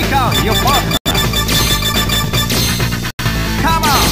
Take out your partner. Come on.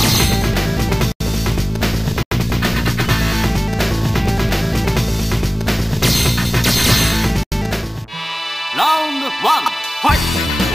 Round one, fight.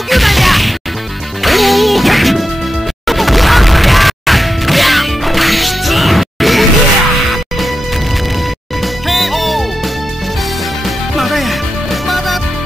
まだや。まだ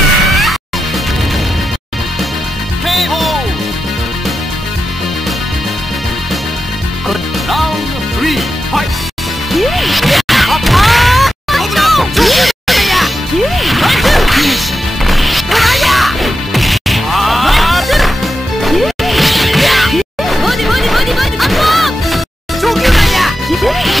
Yeah!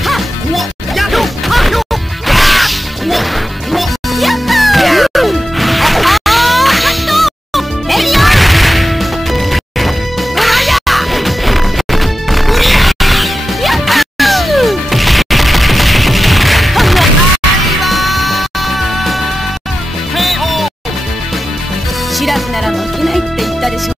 シくなら負けないって言ったでしょ。